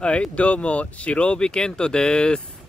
はい、どうも、白帯健人です。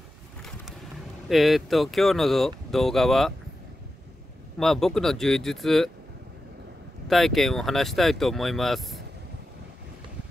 えっ、と、今日の動画は、まあ僕の充実体験を話したいと思います。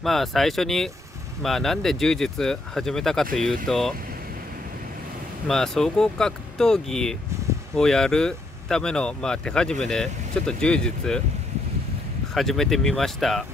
まあ最初に、まあなんで充実始めたかというと、まあ総合格闘技をやるための、まあ手始めで、ちょっと充実始めてみました。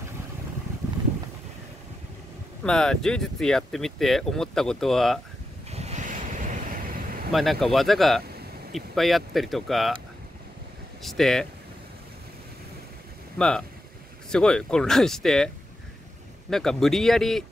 まあ柔術やってみて思ったことはまあなんか技がいっぱいあったりとかしてまあすごい混乱してなんか無理やり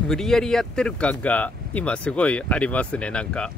無理やりやってる感が今すごいありますねなんか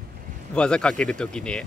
技かけるときに。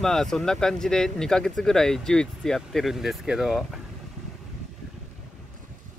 まあそんな感じで2ヶ月ぐらい充実やってるんですけど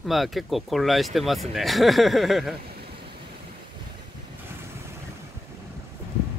まあ結構混乱してますね。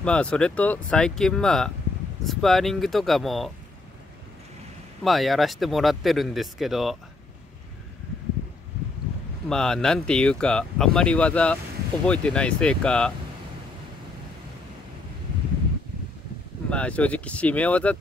まあそれと最近まあスパーリングとかもまあやらしてもらってるんですけどまあなんていうかあんまり技覚えてないせいかまあ正直締め技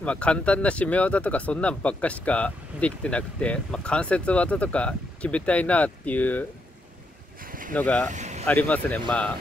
まあ簡単な締め技とかそんなんばっかしかできてなくて、まあ、関節技とか決めたいなっていうのがありますね。まあ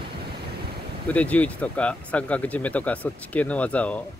腕十字とか三角締めとかそっち系の技を。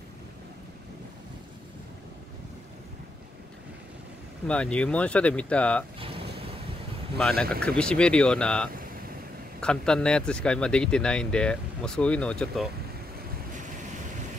まあ入門書で見たまあなんか首絞めるような簡単なやつしか今できてないんでもうそういうのをちょっと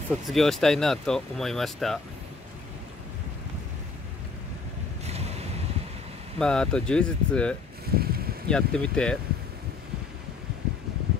卒業したいなと思いました。まああと柔術やってみて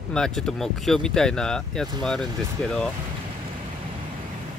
まあちょっと目標みたいなやつもあるんですけど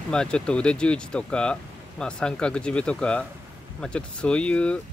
まあちょっと腕十字とか、まあ、三角締めとか、まあ、ちょっとそういう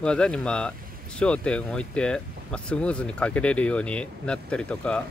技にまあ焦点を置いて、まあ、スムーズにかけれるようになったりとか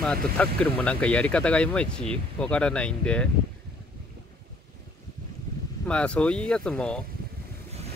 まあ、あとタックルもなんかやり方がいまいちわからないんで、まあそういうやつも、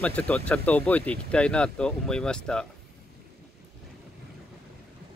まあちょっとちゃんと覚えていきたいなと思いました。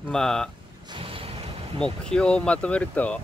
まあ、目標をまとめると、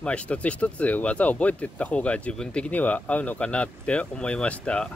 まあ一つ一つ技を覚えていった方が自分的には合うのかなって思いました。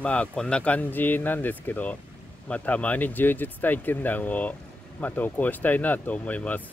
まあこんな感じなんですけど、まあ、たまに充実体験談を、まあ、投稿したいなと思います。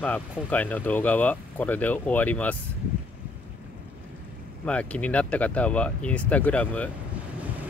まあ、今回の動画はこれで終わります。まあ、気になった方はインスタグラム、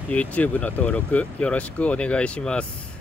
YouTube の登録よろしくお願いします。